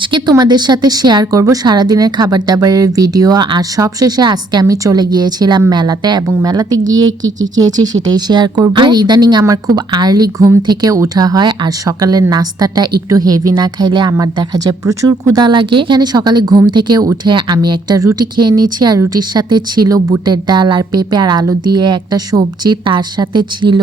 আজকে তোমাদের সাথে শেয়ার করব সারাদিনের খাবার দাবারের ভিডিও আর সবশেষে আজকে আমি চলে গিয়েছিলাম মেলাতে এবং মেলাতে গিয়ে কি কি খেয়েছি সেটাই শেয়ার করব। আর ইদানিং আমার খুব আর্লি ঘুম থেকে ওঠা হয় আর সকালের নাস্তাটা একটু হেভি না খাইলে আমার দেখা যায় প্রচুর ক্ষুধা লাগে। এখানে সকালে ঘুম থেকে উঠে আমি একটা রুটি খেয়ে নিয়েছি আর রুটির সাথে ছিল বুটের ডাল আর পেঁপে আর আলু দিয়ে একটা সবজি তার সাথে ছিল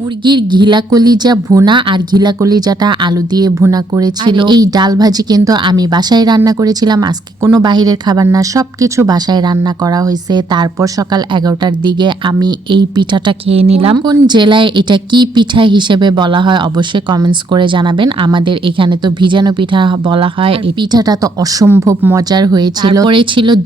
মুরগির ঘিলা কলিজা ভুনা আর ঘিলা কলিজাটা আলু দিয়ে ভুনা করেছিল। এই ডাল ভাজি কিন্তু আমি বাসায় রান্না করেছিলাম আজকে কোনো বাহিরের খাবার না সব কিছু বাসায় রান্না করা হয়েছে তারপর সকাল এগারোটার দিকে আমি এই পিঠাটা খেয়ে নিলাম। কোন জেলায় এটা কি পিঠা হিসেবে বলা হয় অবশ্যই কমেন্টস করে জানাবেন। আমাদের এখানে তো ভিজানো পিঠা বলা হয়। এই পিঠাটা তো অসম্ভব মজার হয়েছিল। পরে ছিল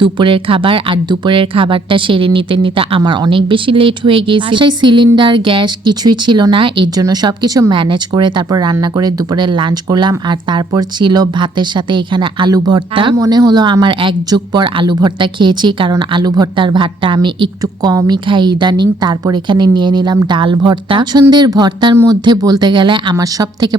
দুপুরের খাবার আর দুপুরের খাবারটা সেরে নিতে নিতে আমার অনেক বেশি লেট হয়ে গিয়েছে। বাসায় সিলিন্ডার গ্যাস কিছুই ছিল না। এর জন্য সবকিছু ম্যানেজ করে তারপর রান্না করে দুপুরে লাঞ্চ করলাম। আর তারপর ছিল ভাতের সাথে এখানে আলু ভর্তা। মনে হলো আমার এক যুগ পর আলু ভর্তা খেয়েছি, কারণ আলু ভর্তার ভাতটা আমি একটু কমই খাই ইদানিং। তারপর এখানে নিয়ে নিলাম ডাল ভর্তা। পছন্দের ভর্তার মধ্যে বলতে গেলে আমার সব থেকে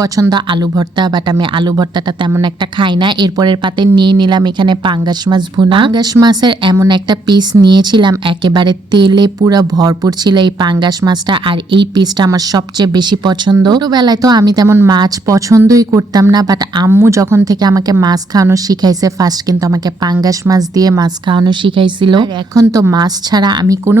পছন্দ আলু ভর্তা বাট আমি আলু ভর্তাটা তেমন একটা খাই না। এরপরের পাতে নিয়ে নিলাম এখানে পাঙ্গাস মাছ ভুনা। পাঙ্গাস মাছের এমন একটা পিস নিয়েছিলাম, একেবারে তেলে পুরো ভরপুর ছিল এই পাঙ্গাস মাছটা, আর এই পিসটা আমার সবচেয়ে বেশি পছন্দ। ছোটবেলায় তো আমি তেমন মাছ পছন্দই করতাম না বাট আম্মু যখন থেকে আমাকে মাছ খাওয়ানো শিখাইছে। ফার্স্ট কিন্তু আমাকে পাঙ্গাস মাছ দিয়ে মাছ খাওয়ানো শিখাইছিল। এখন তো মাছ ছাড়া আমি কোনো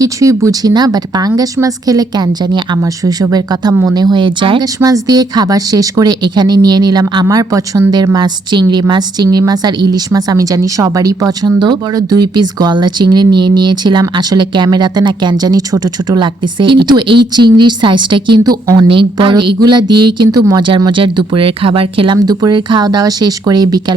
কিছুই বুঝি না বাট পাঙ্গাস মাছ খেলে কেন জানি আমার শৈশবের কথা মনে হয়ে যায়। পাঙ্গাস মাছ দিয়ে খাবার শেষ করে এখানে নিয়ে নিলাম আমার পছন্দের মাছ চিংড়ি মাছ। চিংড়ি মাছ আর ইলিশ মাছ আমি জানি সবারই পছন্দ। বড় দুই পিস গলা চিংড়ি নিয়ে নিয়েছিলাম। আসলে ক্যামেরাতে না কেন জানি ছোট ছোট লাগতেছে। কিন্তু এই চিংড়ির সাইজটা কিন্তু অনেক বড়। এগুলা দিয়েই কিন্তু মজার মজার দুপুরের খাবার খেলাম। দুপুরের খাওয়া দাওয়া শেষ করে বিকালে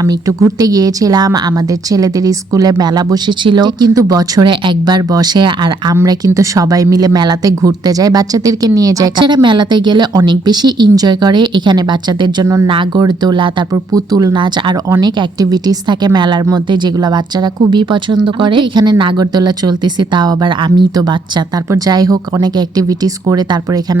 আমি একটু ঘুরতে গিয়েছিলাম। আমাদের ছেলেদের স্কুলে মেলা বসেছিল। কিন্তু বছরে একবার বসে আর আমরা কিন্তু সবাই মিলে মেলাতে ঘুরতে যাই বাচ্চাদেরকে নিয়ে যাই। বাচ্চারা মেলাতে গেলে অনেক বেশি এনজয় করে। এখানে বাচ্চাদের জন্য নাগর দোলা তারপর পুতুল নাচ আর অনেক অ্যাক্টিভিটিস থাকে মেলার মধ্যে যেগুলো বাচ্চারা খুবই পছন্দ করে। এখানে নাগরদোলা চলতেছে তাও আবার আমি তো বাচ্চা। তারপর যাই হোক অনেক অ্যাক্টিভিটিস করে তারপর এখানে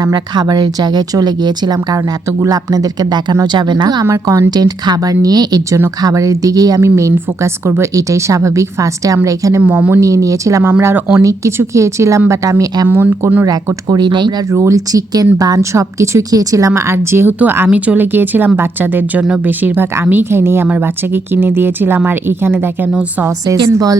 আমরা খাবারের জায়গায় চলে গিয়েছিলাম কারণ এতগুলো আপনাদেরকে দেখানো যাবে না। আমার কন্টেন্ট খাবার নিয়ে এর জন্য খাবারের দিকেই আমি মেইন ফোকাস করব এটাই স্বাভাবিক। ফার্স্টে আমরা এখানে মোমো নিয়ে নিয়েছিলাম আমরা আর অনেক কিছু খেয়েছিলাম বাট আমি এমন কোনো রেকর্ড করি নাই। আমরা রোল চিকেন বান সব কিছু খেয়েছিলাম আর যেহেতু আমি চলে গিয়েছিলাম বাচ্চাদের জন্য বেশিরভাগ আমিই খাইনি আমার বাচ্চাকে কিনে দিয়েছিলাম আর এখানে দেখানো সসেস চিকেন বল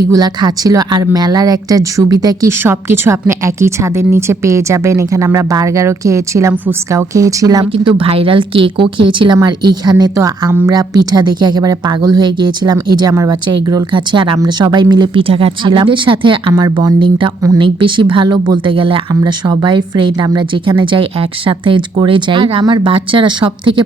এগুলা খাচ্ছিল আর মেলার একটা সুবিধা কি সব কিছু আপনি একই ছাদের নিচে পেয়ে যাবেন। এখানে আমরা বার্গারও খেয়েছিলাম ফুচকাও খেয়েছিলাম কিন্তু ভাইরাল কেকও খেয়েছিলাম আর এখানে তো আমরা পিঠা দেখে একেবারে পাগল হয়ে গিয়েছিলাম। এই যে আমার বাচ্চা এগ রোল খাচ্ছে আর আমরা সবাই মিলে পিঠা খাচ্ছিলাম। এদের সাথে আমার বন্ডিংটা অনেক বেশি ভালো বলতে গেলে আমরা সবাই ফ্রেন্ড আমরা যেখানে যাই একসাথে করে যাই। আর আমার বাচ্চারা সব থেকে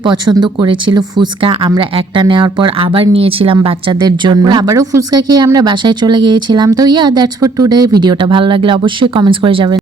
পছন্দ করেছিল ফুচকা। আমরা একটা নেওয়ার পর আবার নিয়েছিলাম বাচ্চাদের জন্য। আবারও ফুচকা খেয়ে আমরা বাসায় চলে গিয়েছিলাম। তো ইয়া দ্যাটস ফর টুডে ভিডিওটা ভালো লাগলে অবশ্যই কমেন্টস করে যাবেন